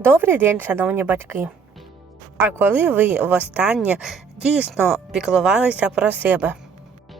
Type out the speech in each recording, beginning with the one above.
Добрий день, шановні батьки. А коли ви востаннє дійсно піклувалися про себе?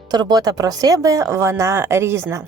Турбота про себе вона різна.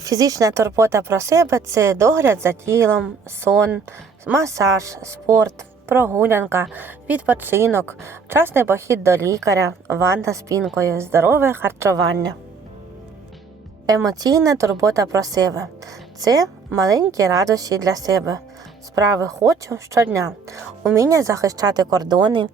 Фізична турбота про себе це догляд за тілом, сон, масаж, спорт, прогулянка, відпочинок, вчасний похід до лікаря, ванна з пінкою, здорове харчування. Емоційна турбота про себе це маленькі радощі для себе. Справи хочу щодня, уміння захищати кордони,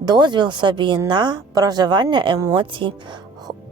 дозвіл собі на проживання емоцій,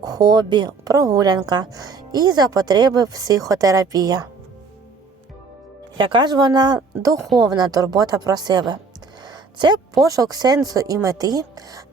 хобі, прогулянка і за потреби психотерапія. Яка ж вона духовна турбота про себе? Це пошук сенсу і мети,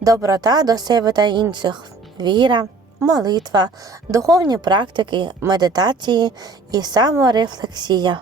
доброта до себе та інших, віра, молитва, духовні практики, медитації і саморефлексія.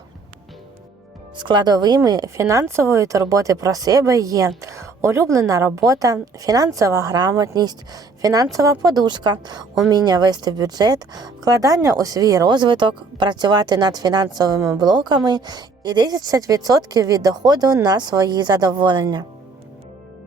Складовими фінансової турботи про себе є улюблена робота, фінансова грамотність, фінансова подушка, уміння вести бюджет, вкладання у свій розвиток, працювати над фінансовими блоками і 10% від доходу на свої задоволення.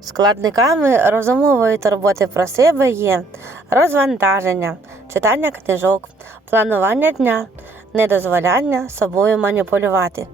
Складниками розумової турботи про себе є розвантаження, читання книжок, планування дня, недозволяння собою маніпулювати,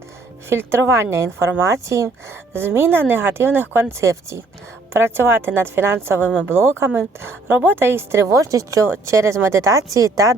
фільтрування інформації, зміна негативних концепцій, працювати над фінансовими блоками, робота із тривожністю через медитації та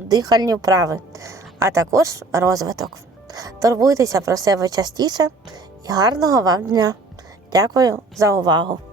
дихальні вправи, а також розвиток. Турбуйтеся про себе частіше і гарного вам дня! Дякую за увагу!